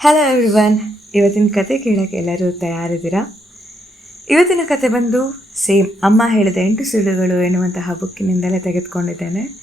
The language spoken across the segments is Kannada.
ಹಲೋ ಎವ್ರಿವನ್ ಇವತ್ತಿನ ಕತೆ ಕೇಳೋಕ್ಕೆ ಎಲ್ಲರೂ ತಯಾರಿದ್ದೀರಾ? ಇವತ್ತಿನ ಕತೆ ಬಂದು ಸೇಮ್ ಅಮ್ಮ ಹೇಳಿದ ಎಂಟು ಸುಳ್ಳುಗಳು ಎನ್ನುವಂತಹ ಬುಕ್ಕಿನಿಂದಲೇ ತೆಗೆದುಕೊಂಡಿದ್ದೇನೆ.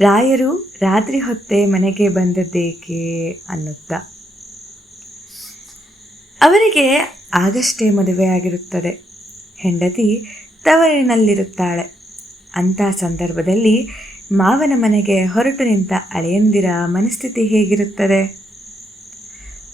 ರಾಯರು ರಾತ್ರಿ ಹೊತ್ತೆ ಮನೆಗೆ ಬಂದದ್ದೇಕೆ ಅನ್ನುತ್ತಾ? ಅವರಿಗೆ ಆಗಷ್ಟೇ ಮದುವೆಯಾಗಿರುತ್ತದೆ ಹೆಂಡತಿ ತವರಿನಲ್ಲಿರುತ್ತಾಳೆ. ಅಂಥ ಸಂದರ್ಭದಲ್ಲಿ ಮಾವನ ಮನೆಗೆ ಹೊರಟು ನಿಂತ ಅಳೆಯಂದಿರ ಮನಸ್ಥಿತಿ ಹೇಗಿರುತ್ತದೆ?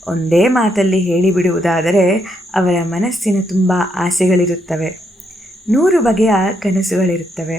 ಒಂದೇ ಮಾತಲ್ಲಿ ಹೇಳಿಬಿಡುವುದಾದರೆ ಅವರ ಮನಸ್ಸಿನ ತುಂಬ ಆಸೆಗಳಿರುತ್ತವೆ. ನೂರು ಬಗೆಯ ಕನಸುಗಳಿರುತ್ತವೆ.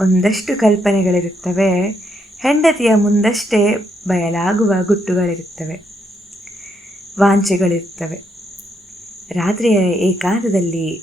ಒಂದಷ್ಟು ಕಲ್ಪನೆಗಳಿರುತ್ತವೆ. ಹೆಂಡತಿಯ ಮುಂದಷ್ಟೇ ಬಯಲಾಗುವ ಗುಟ್ಟುಗಳಿರುತ್ತವೆ. ವಾಂಚೆಗಳಿರುತ್ತವೆ ರಾತ್ರಿಯ ಏಕಾಂತದಲ್ಲಿ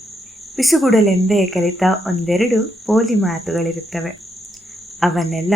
ಪಿಸುಗುಡಲೆಂದೇ ಕಲಿತ ಒಂದೆರಡು ಪೋಲಿ ಮಾತುಗಳಿರುತ್ತವೆ. ಅವನ್ನೆಲ್ಲ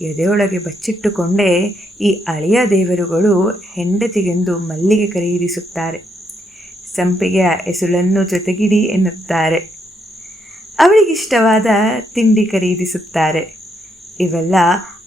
ಎದೆಯೊಳಗೆ ಬಚ್ಚಿಟ್ಟುಕೊಂಡೇ ಈ ಅಳಿಯ ದೇವರುಗಳು ಹೆಂಡತಿಗೆಂದು ಮಲ್ಲಿಗೆ ಖರೀದಿಸುತ್ತಾರೆ ಸಂಪಿಗೆಯ ಎಸುಳನ್ನು ಜೊತೆಗಿಡಿ ಎನ್ನುತ್ತಾರೆ. ಅವಳಿಗಿಷ್ಟವಾದ ತಿಂಡಿ ಖರೀದಿಸುತ್ತಾರೆ ಇವೆಲ್ಲ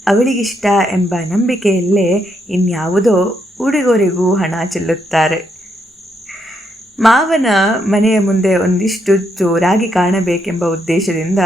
ಅವಳಿಗಿಷ್ಟ ಎಂಬ ನಂಬಿಕೆಯಲ್ಲೇ ಇನ್ಯಾವುದೋ ಉಡುಗೊರೆಗೂ ಹಣ ಚೆಲ್ಲುತ್ತಾರೆ. ಮಾವನ ಮನೆಯ ಮುಂದೆ ಒಂದಿಷ್ಟು ಜೋರಾಗಿ ಕಾಣಬೇಕೆಂಬ ಉದ್ದೇಶದಿಂದ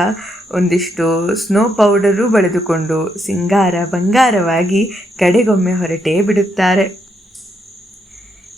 ಒಂದಿಷ್ಟು ಸ್ನೋ ಪೌಡರು ಬಳಿದುಕೊಂಡು ಸಿಂಗಾರ ಬಂಗಾರವಾಗಿ ಕಡೆಗೊಮ್ಮೆ ಹೊರಟೇ ಬಿಡುತ್ತಾರೆ.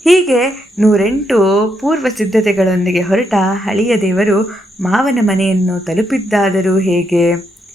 ಹೀಗೆ ನೂರೆಂಟು ಪೂರ್ವ ಸಿದ್ಧತೆಗಳೊಂದಿಗೆ ಹೊರಟ ಹಳಿಯ ದೇವರು ಮಾವನ ಮನೆಯನ್ನು ತಲುಪಿದ್ದಾದರೂ ಹೇಗೆ?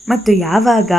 ಮತ್ತು ಯಾವಾಗ?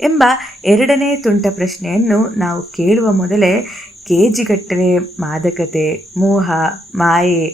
ಎಂಬ ಎರಡನೇ ತುಂಟ ಪ್ರಶ್ನೆಯನ್ನು ನಾವು ಕೇಳುವ ಮೊದಲೇ ಕೆ ಜಿಗಟ್ಟಲೆ ಮಾದಕತೆ, ಮೋಹ, ಮಾಯೆ,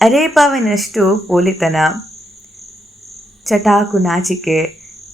ಅರೇಪಾವನಷ್ಟು ಪೋಲಿತನ ಚಟಾಕು ನಾಚಿಕೆ,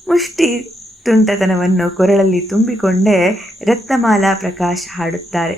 ಮುಷ್ಟಿ ತುಂಟತನವನ್ನು ಕೊರಳಲ್ಲಿ ತುಂಬಿಕೊಂಡೇ ರತ್ನಮಾಲಾ ಪ್ರಕಾಶ್ ಹಾಡುತ್ತಾರೆ.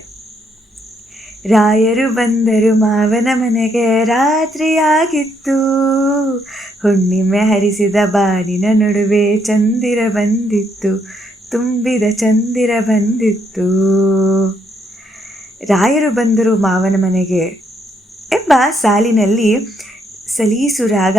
ರಾಯರು ಬಂದರು ಮಾವನ ಮನೆಗೆ, ರಾತ್ರಿಯಾಗಿತ್ತು. ಹುಣ್ಣಿಮೆ ಹರಿಸಿದ ಬಾನಿನ ನಡುವೆ ಚಂದಿರ ಬಂದಿತ್ತು, ತುಂಬಿದ ಚಂದಿರ ಬಂದಿತ್ತು. ರಾಯರು ಬಂದರು ಮಾವನ ಮನೆಗೆ ಎಂಬ ಸಾಲಿನಲ್ಲಿ ಸಲೀಸುರಾಗ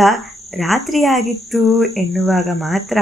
ರಾತ್ರಿಯಾಗಿತ್ತು ಎನ್ನುವಾಗ ಮಾತ್ರ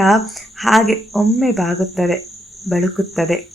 ಹಾಗೆ ಒಮ್ಮೆ ಬಾಗುತ್ತದೆ, ಬಳುಕುತ್ತದೆ.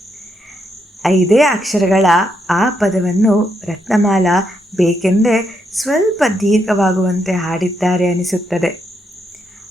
ಐದೇ ಅಕ್ಷರಗಳ ಆ ಪದವನ್ನು ರತ್ನಮಾಲ ಬೇಕೆಂದೇ ಸ್ವಲ್ಪ ದೀರ್ಘವಾಗುವಂತೆ ಹಾಡಿದ್ದಾರೆ ಅನಿಸುತ್ತದೆ.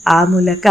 ಆ ಮೂಲಕ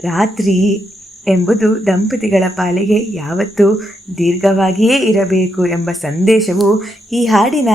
ರಾತ್ರಿ ಎಂಬುದು ದಂಪತಿಗಳ ಪಾಲಿಗೆ ಯಾವತ್ತೂ ದೀರ್ಘವಾಗಿಯೇ ಇರಬೇಕು ಎಂಬ ಸಂದೇಶವು ಈ ಹಾಡಿನ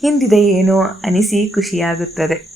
ಹಿಂದಿದೆ ಏನೋ ಅನಿಸಿ ಖುಷಿಯಾಗುತ್ತದೆ.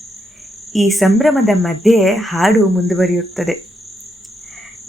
ಈ ಸಂಭ್ರಮದ ಮಧ್ಯೆ ಹಾಡು ಮುಂದುವರಿಯುತ್ತದೆ.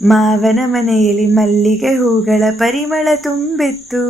ಮಾವನ ಮನೆಯಲ್ಲಿ ಮಲ್ಲಿಗೆ ಹೂಗಳ ಪರಿಮಳ ತುಂಬಿತ್ತು.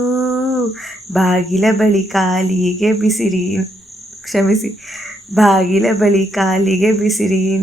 ಬಾಗಿಲ ಬಳಿ ಕಾಲಿಗೆ ಬಿಸಿರಿ, ಕ್ಷಮಿಸಿ, ಬಾಗಿಲ ಬಳಿ ಕಾಲಿಗೆ ಬಿಸಿರಿ,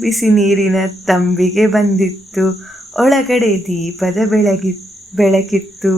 ಬಿಸಿ ನೀರಿನ ತಂಬಿಗೆ ಬಂದಿತ್ತು. ಒಳಗಡೆ ದೀಪದ ಬೆಳಗಿ, ಬೆಳಕಿತ್ತು.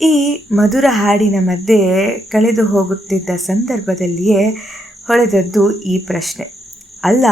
ಈ ಮಧುರ ಹಾಡಿನ ಮಧ್ಯೆ ಕಳೆದು ಹೋಗುತ್ತಿದ್ದ ಸಂದರ್ಭದಲ್ಲಿಯೇ ಹೊಳೆದದ್ದು ಈ ಪ್ರಶ್ನೆ. ಅಲ್ಲ,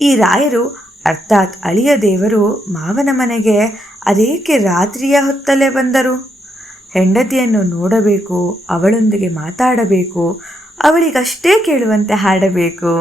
ಈ ರಾಯರು ಅರ್ಥಾತ್ ಅಳಿಯ ದೇವರು ಮಾವನ ಮನೆಗೆ ಅದೇಕೆ ರಾತ್ರಿಯ ಹೊತ್ತಲ್ಲೇ ಬಂದರು? ಹೆಂಡತಿಯನ್ನು ನೋಡಬೇಕು, ಅವಳೊಂದಿಗೆ ಮಾತಾಡಬೇಕು, ಅವಳಿಗಷ್ಟೇ ಕೇಳುವಂತೆ ಹಾಡಬೇಕು,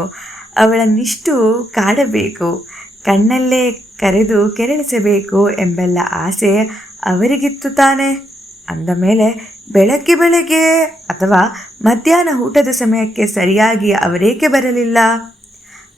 ಅವಳನ್ನಿಷ್ಟು ಕಾಡಬೇಕು, ಕಣ್ಣಲ್ಲೇ ಕರೆದು ಕೆರಳಿಸಬೇಕು ಎಂಬೆಲ್ಲ ಆಸೆ ಅವರಿಗಿತ್ತು ತಾನೆ. ಅಂದ ಮೇಲೆ ಬೆಳಗ್ಗೆ ಬೆಳಗ್ಗೆ ಅಥವಾ ಮಧ್ಯಾಹ್ನ ಊಟದ ಸಮಯಕ್ಕೆ ಸರಿಯಾಗಿ ಅವರೇಕೆ ಬರಲಿಲ್ಲ?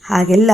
ಹಾಗೆಲ್ಲ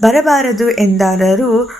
ಬರಬಾರದು ಎಂದಾದರೂ,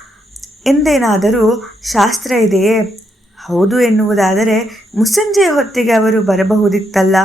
ಎಂದೇನಾದರೂ ಶಾಸ್ತ್ರ ಇದೆಯೇ? ಹೌದು ಎನ್ನುವುದಾದರೆ ಮುಸ್ಸಂಜೆಯ ಹೊತ್ತಿಗೆ ಅವರು ಬರಬಹುದಿತ್ತಲ್ಲ.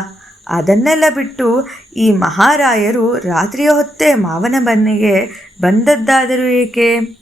ಅದನ್ನೆಲ್ಲ ಬಿಟ್ಟು ಈ ಮಹಾರಾಯರು ರಾತ್ರಿಯ ಹೊತ್ತೇ ಮಾವನ ಬನ್ನಿಗೆ ಬಂದದ್ದಾದರೂ ಏಕೆ?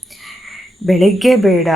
ಬೆಳಗ್ಗೆ ಬೇಡ,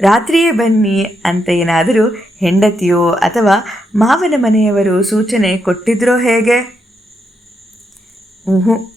ರಾತ್ರಿಯೇ ಬನ್ನಿ ಅಂತ ಏನಾದರೂ ಹೆಂಡತಿಯೋ ಅಥವಾ ಮಾವನ ಮನೆಯವರು ಸೂಚನೆ ಕೊಟ್ಟಿದ್ರೋ ಹೇಗೆ? ಊಹು.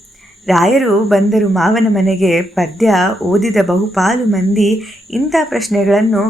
ರಾಯರು ಬಂದರು ಮಾವನ ಮನೆಗೆ ಪದ್ಯ ಓದಿದ ಬಹುಪಾಲು ಮಂದಿ ಇಂಥ ಪ್ರಶ್ನೆಗಳನ್ನು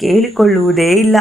ಕೇಳಿಕೊಳ್ಳುವುದೇ ಇಲ್ಲ.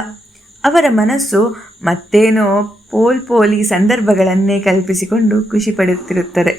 ಅವರ ಮನಸ್ಸು ಮತ್ತೇನೋ ಪೋಲ್ ಪೋಲಿ ಸಂದರ್ಭಗಳನ್ನೇ ಕಲ್ಪಿಸಿಕೊಂಡು ಖುಷಿ ಪಡುತ್ತಿರುತ್ತದೆ.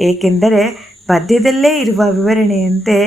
ಏಕೆಂದರೆ ಪದ್ಯದಲ್ಲೇ ಇರುವ ವಿವರಣೆಯಂತೆ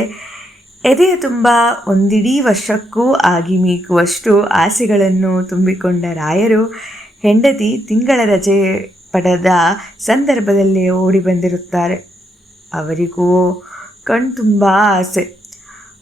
ಎದೆಯ ತುಂಬ ಒಂದಿಡೀ ವರ್ಷಕ್ಕೂ ಆಗಿ ಮೀಕುವಷ್ಟು ಆಸೆಗಳನ್ನು ತುಂಬಿಕೊಂಡ ರಾಯರು ಹೆಂಡತಿ ತಿಂಗಳ ರಜೆ ಪಡೆದ ಸಂದರ್ಭದಲ್ಲಿ ಓಡಿ ಬಂದಿರುತ್ತಾರೆ. ಅವರಿಗೂ ಕಣ್ತುಂಬ ಆಸೆ.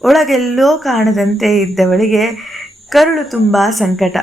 ಒಳಗೆಲ್ಲೋ ಕಾಣದಂತೆ ಇದ್ದವಳಿಗೆ ಕರುಳು ತುಂಬ ಸಂಕಟ.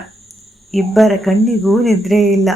ಇಬ್ಬರ ಕಣ್ಣಿಗೂ ನಿದ್ರೆ ಇಲ್ಲ.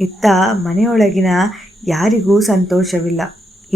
ಇತ್ತ ಮನೆಯೊಳಗಿನ ಯಾರಿಗೂ ಸಂತೋಷವಿಲ್ಲ.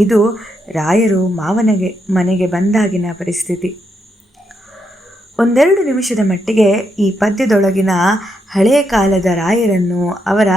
ಇದು ರಾಯರು ಮಾವನಗೆ, ಮನೆಗೆ ಬಂದಾಗಿನ ಪರಿಸ್ಥಿತಿ. ಒಂದೆರಡು ನಿಮಿಷದ ಮಟ್ಟಿಗೆ ಈ ಪದ್ಯದೊಳಗಿನ ಹಳೆಯ ಕಾಲದ ರಾಯರನ್ನು ಅವರ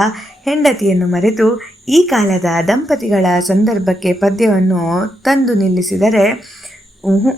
ಹೆಂಡತಿಯನ್ನು ಮರೆತು ಈ ಕಾಲದ ದಂಪತಿಗಳ ಸಂದರ್ಭಕ್ಕೆ ಪದ್ಯವನ್ನು ತಂದು ನಿಲ್ಲಿಸಿದರೆ ಊಹು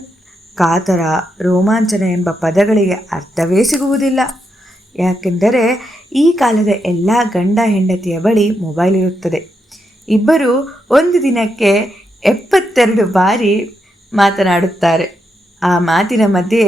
ಕಾತರ ರೋಮಾಂಚನ ಎಂಬ ಪದಗಳಿಗೆ ಅರ್ಥವೇ ಸಿಗುವುದಿಲ್ಲ. ಯಾಕೆಂದರೆ ಈ ಕಾಲದ ಎಲ್ಲ ಗಂಡ ಹೆಂಡತಿಯ ಬಳಿ ಮೊಬೈಲ್ ಇರುತ್ತದೆ. ಇಬ್ಬರು ಒಂದು ದಿನಕ್ಕೆ ಎಪ್ಪತ್ತೆರಡು ಬಾರಿ ಮಾತನಾಡುತ್ತಾರೆ. ಆ ಮಾತಿನ ಮಧ್ಯೆ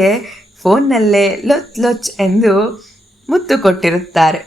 ಫೋನ್ನಲ್ಲೇ ಲೊಚ್ ಲೊಚ್ ಎಂದು ಮುತ್ತು ಕೊಟ್ಟಿರುತ್ತಾರೆ.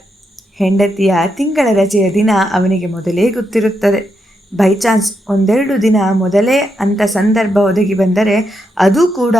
ಹೆಂಡತಿಯ ತಿಂಗಳ ರಜೆಯ ದಿನ ಅವನಿಗೆ ಮೊದಲೇ ಗೊತ್ತಿರುತ್ತದೆ. ಬೈ ಚಾನ್ಸ್ ಒಂದೆರಡು ದಿನ ಮೊದಲೇ ಅಂಥ ಸಂದರ್ಭ ಒದಗಿ ಬಂದರೆ ಅದು ಕೂಡ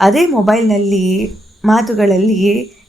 ಅದೇ ಮೊಬೈಲ್ನಲ್ಲಿ ಮಾತುಗಳಲ್ಲಿ,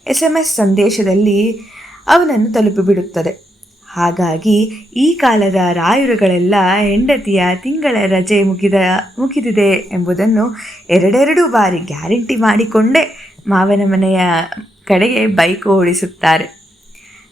ಎಸ್ ಎಂ ಎಸ್ ಸಂದೇಶದಲ್ಲಿ ಅವನನ್ನು ತಲುಪಿಬಿಡುತ್ತದೆ. ಹಾಗಾಗಿ ಈ ಕಾಲದ ರಾಯರುಗಳೆಲ್ಲ ಹೆಂಡತಿಯ ತಿಂಗಳ ರಜೆ ಮುಗಿದ, ಮುಗಿದಿದೆ ಎಂಬುದನ್ನು ಎರಡೆರಡು ಬಾರಿ ಗ್ಯಾರಂಟಿ ಮಾಡಿಕೊಂಡೇ ಮಾವನ ಮನೆಯ ಕಡೆಗೆ ಬೈಕ್ ಓಡಿಸುತ್ತಾರೆ.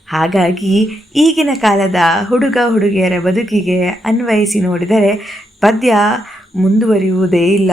ಹಾಗಾಗಿ ಈಗಿನ ಕಾಲದ ಹುಡುಗ ಹುಡುಗಿಯರ ಬದುಕಿಗೆ ಅನ್ವಯಿಸಿ ನೋಡಿದರೆ ಪದ್ಯ ಮುಂದುವರಿಯುವುದೇ ಇಲ್ಲ.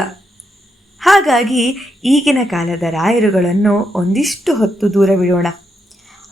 ಹಾಗಾಗಿ ಈಗಿನ ಕಾಲದ ರಾಯರುಗಳನ್ನು ಒಂದಿಷ್ಟು ಹೊತ್ತು ದೂರವಿಡೋಣ.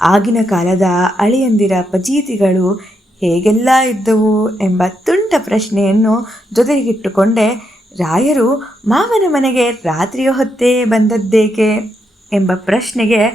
ಆಗಿನ ಕಾಲದ ಅಳಿಯಂದಿರ ಪಜೀತಿಗಳು ಹೇಗೆಲ್ಲ ಇದ್ದವು ಎಂಬ ತುಂಟ ಪ್ರಶ್ನೆಯನ್ನು ಜೊತೆಗಿಟ್ಟುಕೊಂಡೇ, ರಾಯರು ಮಾವನ ಮನೆಗೆ ರಾತ್ರಿಯ ಹೊತ್ತೇ ಬಂದದ್ದೇಕೆ? ಎಂಬ ಪ್ರಶ್ನೆಗೆ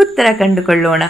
ಉತ್ತರ ಕಂಡುಕೊಳ್ಳೋಣ.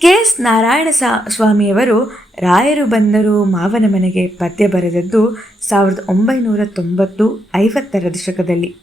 ಕೆ. ಎಸ್. ನಾರಾಯಣ ಸ್ವಾಮಿಯವರು ರಾಯರು ಬಂದರು ಮಾವನ ಮನೆಗೆ ಪದ್ಯ ಬರೆದದ್ದು ಸಾವಿರದ ಒಂಬೈನೂರ ತೊಂಬತ್ತು ಐವತ್ತರ ದಶಕದಲ್ಲಿ.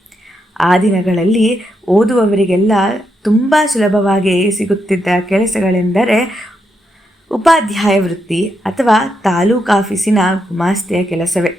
ಆ ದಿನಗಳಲ್ಲಿ ಓದುವವರಿಗೆಲ್ಲ ತುಂಬ ಸುಲಭವಾಗಿ ಸಿಗುತ್ತಿದ್ದ ಕೆಲಸಗಳೆಂದರೆ ಉಪಾಧ್ಯಾಯ ವೃತ್ತಿ ಅಥವಾ ತಾಲೂಕು ಆಫೀಸಿನ ಗುಮಾಸ್ತೆಯ ಕೆಲಸವೇ.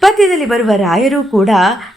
ಪದ್ಯದಲ್ಲಿ ಬರುವ ರಾಯರು ಕೂಡ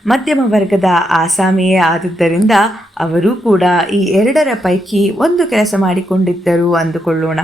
ಮಧ್ಯಮ ವರ್ಗದ ಆಸಾಮಿಯೇ ಆದುದರಿಂದ ಅವರೂ ಕೂಡ ಈ ಎರಡರ ಪೈಕಿ ಒಂದು ಕೆಲಸ ಮಾಡಿಕೊಂಡಿದ್ದರು ಅಂದುಕೊಳ್ಳೋಣ.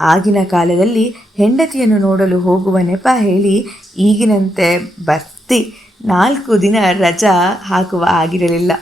ಆಗಿನ ಕಾಲದಲ್ಲಿ ಹೆಂಡತಿಯನ್ನು ನೋಡಲು ಹೋಗುವ ನೆಪ ಹೇಳಿ ಈಗಿನಂತೆ ಬರ್ತಿ ನಾಲ್ಕು ದಿನ ರಜಾ ಹಾಕುವ ಆಗಿರಲಿಲ್ಲ.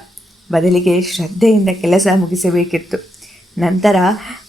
ಬದಲಿಗೆ ಶ್ರದ್ಧೆಯಿಂದ ಕೆಲಸ ಮುಗಿಸಬೇಕಿತ್ತು. ನಂತರ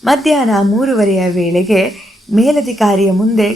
ಮಧ್ಯಾಹ್ನ ಮೂರುವರೆಯ ವೇಳೆಗೆ ಮೇಲಧಿಕಾರಿಯ ಮುಂದೆ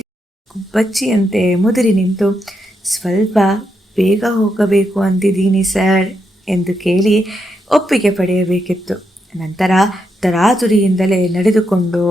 ಬಚ್ಚಿಯಂತೆ ಮುದುರಿ ನಿಂತು, ಸ್ವಲ್ಪ ಬೇಗ ಹೋಗಬೇಕು ಅಂತಿದ್ದೀನಿ ಸರ್ ಎಂದು ಕೇಳಿ ಒಪ್ಪಿಗೆ ಪಡೆಯಬೇಕಿತ್ತು. ನಂತರ ತರಾತುರಿಯಿಂದಲೇ ನಡೆದುಕೊಂಡು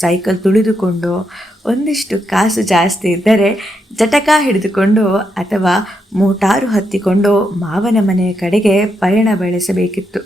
ಸೈಕಲ್ ತುಳಿದುಕೊಂಡು ಒಂದಿಷ್ಟು ಕಾಸು ಜಾಸ್ತಿ ಇದ್ದರೆ ಜಟಕ ಹಿಡಿದುಕೊಂಡು ಅಥವಾ ಮೋಟಾರು ಹತ್ತಿಕೊಂಡು ಮಾವನ ಮನೆಯ ಕಡೆಗೆ ಪಯಣ ಬೆಳೆಸಬೇಕಿತ್ತು.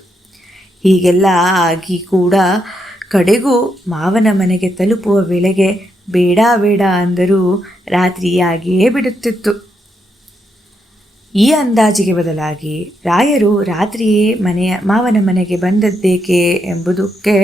ಹೀಗೆಲ್ಲ ಆಗಿ ಕೂಡ ಕಡೆಗೂ ಮಾವನ ಮನೆಗೆ ತಲುಪುವ ವೇಳೆಗೆ ಬೇಡ ಬೇಡ ಅಂದರೂ ರಾತ್ರಿಯಾಗಿಯೇ ಬಿಡುತ್ತಿತ್ತು. ಈ ಅಂದಾಜಿಗೆ ಬದಲಾಗಿ ರಾಯರು ರಾತ್ರಿಯೇ ಮನೆಯ ಮಾವನ ಮನೆಗೆ ಬಂದದ್ದೇಕೆ ಎಂಬುದಕ್ಕೆ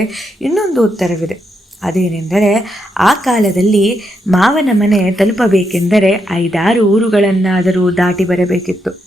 ಇನ್ನೊಂದು ಉತ್ತರವಿದೆ. ಅದೇನೆಂದರೆ, ಆ ಕಾಲದಲ್ಲಿ ಮಾವನ ಮನೆ ತಲುಪಬೇಕೆಂದರೆ ಐದಾರು ಊರುಗಳನ್ನಾದರೂ ದಾಟಿ ಬರಬೇಕಿತ್ತು.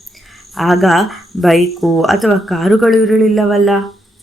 ಆಗ ಬೈಕು ಅಥವಾ ಕಾರುಗಳು ಇರಲಿಲ್ಲವಲ್ಲ.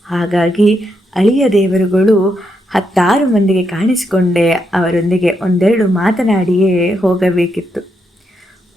ಹಾಗಾಗಿ ಅಳಿಯ ದೇವರುಗಳು ಹತ್ತಾರು ಮಂದಿಗೆ ಕಾಣಿಸಿಕೊಂಡೇ ಅವರೊಂದಿಗೆ ಒಂದೆರಡು ಮಾತನಾಡಿಯೇ ಹೋಗಬೇಕಿತ್ತು.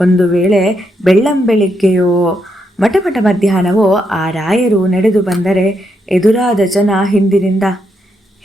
ಒಂದು ವೇಳೆ ಬೆಳ್ಳಂಬೆಳಿಗ್ಗೆಯೋ ಮಟಮಟ ಮಧ್ಯಾಹ್ನವೋ ಆ ರಾಯರು ನಡೆದು ಬಂದರೆ ಎದುರಾದ ಜನ ಹಿಂದಿನಿಂದ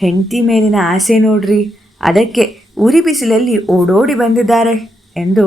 ಹೆಂಡತಿ ಮೇಲಿನ ಆಸೆ ನೋಡ್ರಿ. ಅದಕ್ಕೆ ಉರಿ ಬಿಸಿಲಲ್ಲಿ ಓಡೋಡಿ ಬಂದಿದ್ದಾರೆ ಎಂದು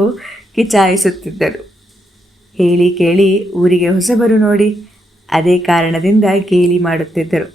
ಕಿಚಾಯಿಸುತ್ತಿದ್ದರು. ಹೇಳಿ ಕೇಳಿ ಊರಿಗೆ ಹೊಸಬರು ನೋಡಿ ಅದೇ ಕಾರಣದಿಂದ ಗೇಲಿ ಮಾಡುತ್ತಿದ್ದರು.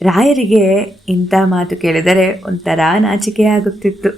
ರಾಯರಿಗೆ ಇಂಥ ಮಾತು ಕೇಳಿದರೆ ಒಂಥರ ನಾಚಿಕೆಯಾಗುತ್ತಿತ್ತು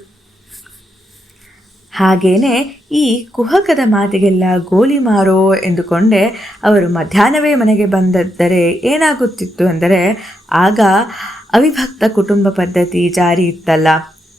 ಹಾಗೇನೆ ಈ ಕುಹಕದ ಮಾತಿಗೆಲ್ಲ ಗೋಲಿ ಮಾರೋ ಎಂದುಕೊಂಡೆ ಅವರು ಮಧ್ಯಾಹ್ನವೇ ಮನೆಗೆ ಬಂದದ್ದರೆ ಏನಾಗುತ್ತಿತ್ತು ಅಂದರೆ ಆಗ ಅವಿಭಕ್ತ ಕುಟುಂಬ ಪದ್ಧತಿ ಜಾರಿ ಇತ್ತಲ್ಲ.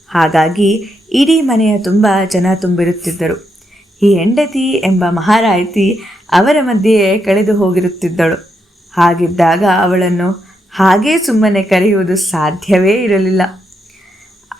ಹಾಗಾಗಿ ಇಡೀ ಮನೆಯ ತುಂಬ ಜನ ತುಂಬಿರುತ್ತಿದ್ದರು. ಈ ಹೆಂಡತಿ ಎಂಬ ಮಹಾರಾಯಿತಿ ಅವರ ಮಧ್ಯೆಯೇ ಕಳೆದು ಹೋಗಿರುತ್ತಿದ್ದಳು. ಹಾಗಿದ್ದಾಗ ಅವಳನ್ನು ಹಾಗೇ ಸುಮ್ಮನೆ ಕರೆಯುವುದು ಸಾಧ್ಯವೇ ಇರಲಿಲ್ಲ.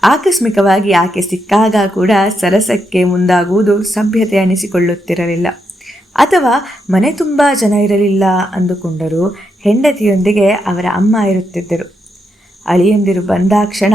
ಆಕಸ್ಮಿಕವಾಗಿ ಆಕೆ ಸಿಕ್ಕಾಗ ಕೂಡ ಸರಸಕ್ಕೆ ಮುಂದಾಗುವುದು ಸಭ್ಯತೆ ಅನಿಸಿಕೊಳ್ಳುತ್ತಿರಲಿಲ್ಲ. ಅಥವಾ ಮನೆ ತುಂಬ ಜನ ಇರಲಿಲ್ಲ ಅಂದುಕೊಂಡರೂ ಹೆಂಡತಿಯೊಂದಿಗೆ ಅವರ ಅಮ್ಮ ಇರುತ್ತಿದ್ದರು. ಅಳಿಯಂದಿರು ಬಂದಾಕ್ಷಣ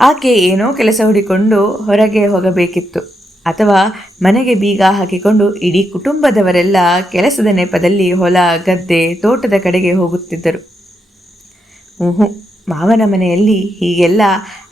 ಆಕೆ ಏನೋ ಕೆಲಸ ಹುಡಿಕೊಂಡು ಹೊರಗೆ ಹೋಗಬೇಕಿತ್ತು. ಅಥವಾ ಮನೆಗೆ ಬೀಗ ಹಾಕಿಕೊಂಡು ಇಡೀ ಕುಟುಂಬದವರೆಲ್ಲ ಕೆಲಸದ ನೆಪದಲ್ಲಿ ಹೊಲ, ಗದ್ದೆ, ತೋಟದ ಕಡೆಗೆ ಹೋಗುತ್ತಿದ್ದರು. ಊಹು, ಮಾವನ ಮನೆಯಲ್ಲಿ ಹೀಗೆಲ್ಲ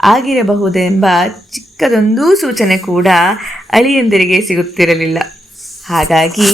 ಆಗಿರಬಹುದೆಂಬ ಚಿಕ್ಕದೊಂದೂ ಸೂಚನೆ ಕೂಡ ಅಳಿಯಂದಿರಿಗೆ ಸಿಗುತ್ತಿರಲಿಲ್ಲ. ಹಾಗಾಗಿ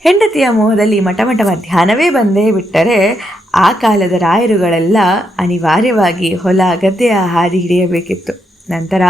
ಹೆಂಡತಿಯ ಮೋಹದಲ್ಲಿ ಮಠಮಠ ಮಧ್ಯಾಹ್ನವೇ ಬಂದೇ ಬಿಟ್ಟರೆ ಆ ಕಾಲದ ರಾಯರುಗಳೆಲ್ಲ ಅನಿವಾರ್ಯವಾಗಿ ಹೊಲ ಗದ್ದೆಯ ಹಾದಿ ಹಿಡಿಯಬೇಕಿತ್ತು. ನಂತರ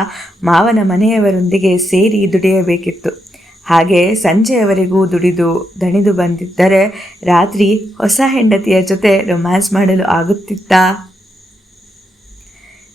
ಮಾವನ ಮನೆಯವರೊಂದಿಗೆ ಸೇರಿ ದುಡಿಯಬೇಕಿತ್ತು. ಹಾಗೆ ಸಂಜೆಯವರೆಗೂ ದುಡಿದು, ದಣಿದು ಬಂದಿದ್ದರೆ ರಾತ್ರಿ ಹೊಸ ಹೆಂಡತಿಯ ಜೊತೆ ರೊಮ್ಯಾನ್ಸ್ ಮಾಡಲು ಆಗುತ್ತಿತ್ತಾ?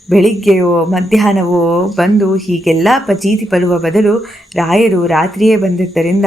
ಬೆಳಿಗ್ಗೆಯೋ ಮಧ್ಯಾಹ್ನವೋ ಬಂದು ಹೀಗೆಲ್ಲ ಪಚೀತಿ ಪಡುವ ಬದಲು ರಾಯರು ರಾತ್ರಿಯೇ ಬಂದಿದ್ದರಿಂದ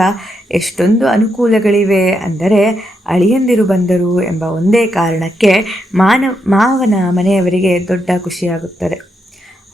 ಎಷ್ಟೊಂದು ಅನುಕೂಲಗಳಿವೆ ಅಂದರೆ ಅಳಿಯಂದಿರು ಬಂದರು ಎಂಬ ಒಂದೇ ಕಾರಣಕ್ಕೆ ಮಾನ ಮಾವನ ಮನೆಯವರಿಗೆ ದೊಡ್ಡ ಖುಷಿಯಾಗುತ್ತದೆ.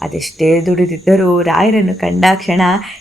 ಅದೆಷ್ಟೇ ದುಡಿದಿದ್ದರೂ ರಾಯರನ್ನು ಕಂಡಾಕ್ಷಣ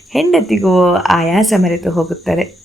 ಹೆಂಡತಿಗೂ ಆಯಾಸ ಮರೆತು ಹೋಗುತ್ತದೆ.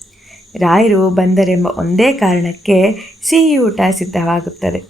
ರಾಯರು ಬಂದರೆಂಬ ಒಂದೇ ಕಾರಣಕ್ಕೆ ಸಿಹಿ ಊಟ ಸಿದ್ಧವಾಗುತ್ತದೆ.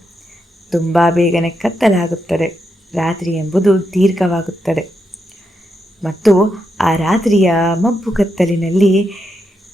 ತುಂಬ ಬೇಗನೆ ಕತ್ತಲಾಗುತ್ತದೆ. ರಾತ್ರಿ ಎಂಬುದು ದೀರ್ಘವಾಗುತ್ತದೆ. ಮತ್ತು ಆ ರಾತ್ರಿಯ ಮಬ್ಬು ಕತ್ತಲಿನಲ್ಲಿ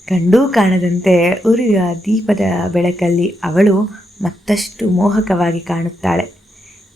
ಕಂಡೂ ಕಾಣದಂತೆ ಉರಿಯುವ ದೀಪದ ಬೆಳಕಲ್ಲಿ ಅವಳು ಮತ್ತಷ್ಟು ಮೋಹಕವಾಗಿ ಕಾಣುತ್ತಾಳೆ.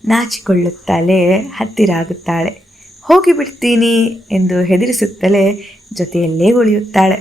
ನಾಚಿಕೊಳ್ಳುತ್ತಾಳೆ ಹತ್ತಿರ ಆಗುತ್ತಾಳೆ ಹೋಗಿಬಿಡ್ತೀನಿ ಎಂದು ಹೆದರಿಸುತ್ತಲೇ ಜೊತೆಯಲ್ಲೇ ಉಳಿಯುತ್ತಾಳೆ.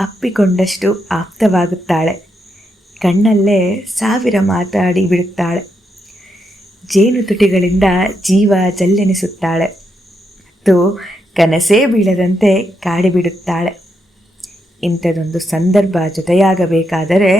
ಅಪ್ಪಿಕೊಂಡಷ್ಟು ಆಪ್ತವಾಗುತ್ತಾಳೆ. ಕಣ್ಣಲ್ಲೇ ಸಾವಿರ ಮಾತಾಡಿ ಬಿಡುತ್ತಾಳೆ. ಜೇನು ತುಟಿಗಳಿಂದ ಜೀವ ಜಲ್ಲೆನಿಸುತ್ತಾಳೆ. ಮತ್ತು ಕನಸೇ ಬೀಳದಂತೆ ಕಾಡಿಬಿಡುತ್ತಾಳೆ. ಇಂಥದೊಂದು ಸಂದರ್ಭ ಜೊತೆಯಾಗಬೇಕಾದರೆ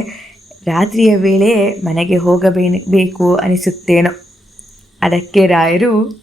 ರಾತ್ರಿಯ ವೇಳೆ ಮನೆಗೆ ಹೋಗಬೇ ಬೇಕು ಅನಿಸುತ್ತೇನೋ. ಅದಕ್ಕೆ ರಾಯರು,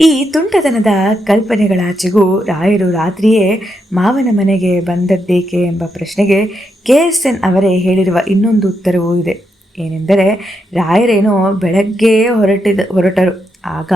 ಈ ತುಂಟತನದ ಕಲ್ಪನೆಗಳಾಚೆಗೂ ರಾಯರು ರಾತ್ರಿಯೇ ಮಾವನ ಮನೆಗೆ ಬಂದದ್ದೇಕೆ ಎಂಬ ಪ್ರಶ್ನೆಗೆ ಕೆ ಎಸ್ ಎನ್ ಅವರೇ ಹೇಳಿರುವ ಇನ್ನೊಂದು ಉತ್ತರವೂ ಇದೆ. ಏನೆಂದರೆ ರಾಯರೇನೋ ಬೆಳಗ್ಗೆಯೇ ಹೊರಟಿದ ಹೊರಟರು. ಆಗ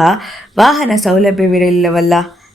ವಾಹನ ಸೌಲಭ್ಯವಿರಲಿಲ್ಲವಲ್ಲ.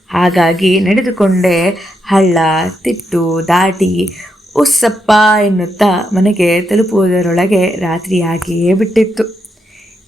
ಹಾಗಾಗಿ ನಡೆದುಕೊಂಡೇ ಹಳ್ಳ, ತಿಟ್ಟು, ದಾಟಿ ಉಸ್ಸಪ್ಪ ಎನ್ನುತ್ತಾ ಮನೆಗೆ ತಲುಪುವುದರೊಳಗೆ ರಾತ್ರಿಯಾಗಿಯೇ ಬಿಟ್ಟಿತ್ತು.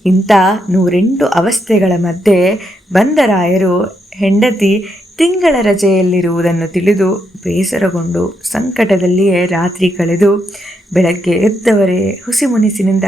ಇಂಥ ನೂರೆಂಟು ಅವಸ್ಥೆಗಳ ಮಧ್ಯೆ ಬಂದ ರಾಯರು ಹೆಂಡತಿ ತಿಂಗಳ ರಜೆಯಲ್ಲಿರುವುದನ್ನು ತಿಳಿದು ಬೇಸರಗೊಂಡು ಸಂಕಟದಲ್ಲಿಯೇ ರಾತ್ರಿ ಕಳೆದು ಬೆಳಗ್ಗೆ ಎದ್ದವರೇ ಹುಸಿ ಮುನಿಸಿನಿಂದ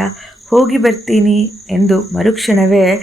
ಹೋಗಿ ಬರ್ತೀನಿ ಎಂದು ಮರುಕ್ಷಣವೇ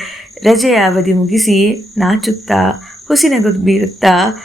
ರಜೆಯ ಅವಧಿ ಮುಗಿಸಿ ನಾಚುತ್ತಾ ಹುಸಿನಗು ಬೀರುತ್ತಾ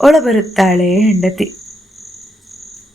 ಒಳಬರುತ್ತಾಳೆ ಹೆಂಡತಿ.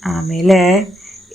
ಆಮೇಲೆ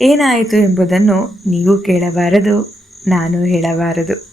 ಏನಾಯಿತು ಎಂಬುದನ್ನು ನೀವು ಕೇಳಬಾರದು, ನಾನು ಹೇಳಬಾರದು.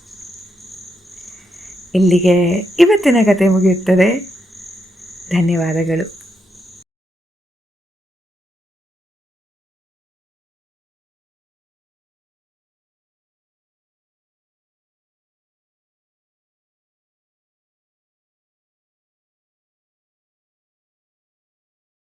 ಇಲ್ಲಿಗೆ ಇವತ್ತಿನ ಕತೆ ಮುಗಿಯುತ್ತದೆ. ಧನ್ಯವಾದಗಳು.